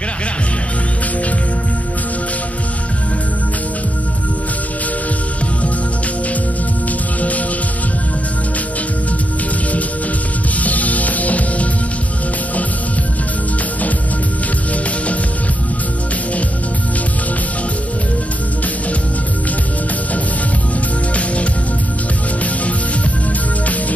Sé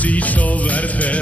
si to verte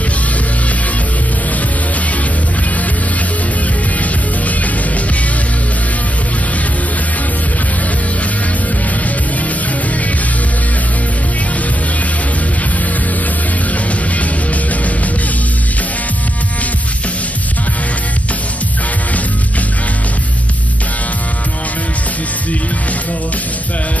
Coast Fair.